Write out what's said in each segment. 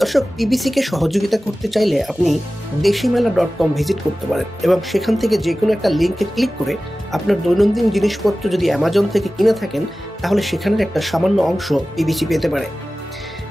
দর্শক পিবিসিকে সহযোগিতা করতে চাইলে আপনি দেশিমেলা ডট কম ভিজিট করতে পারেন এবং সেখান থেকে যে কোনো একটা লিঙ্কে ক্লিক করে আপনার দৈনন্দিন জিনিসপত্র যদি অ্যামাজন থেকে কিনে থাকেন, তাহলে সেখানের একটা সামান্য অংশ পিবিসি পেতে পারে।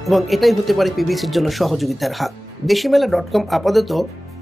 এবং এটাই হতে পারে পিবিসির জন্য সহযোগিতার হাত। দেশিমেলা ডট কম আপাতত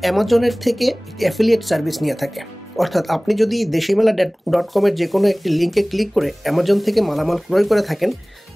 অ্যামাজনের থেকে একটি অ্যাফিলিয়েট সার্ভিস নিয়ে থাকে। অর্থাৎ আপনি যদি দেশি দেশিমেলা ডট কমের যে কোনো একটি লিঙ্কে ক্লিক করে অ্যামাজন থেকে মালামাল ক্রয় করে থাকেন,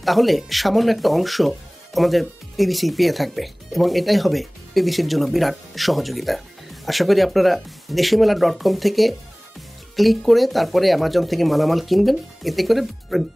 তাহলে সামান্য একটা অংশ আমাদের পিবিসি পেয়ে থাকবে এবং এটাই হবে পিবিসির জন্য বিরাট সহযোগিতা। আশা করি আপনারা দেশিমেলা ডট কম থেকে ক্লিক করে তারপরে অ্যামাজন থেকে মালামাল কিনবেন, এতে করে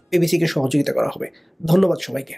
পিবিসিকে সহযোগিতা করা হবে। ধন্যবাদ সবাইকে।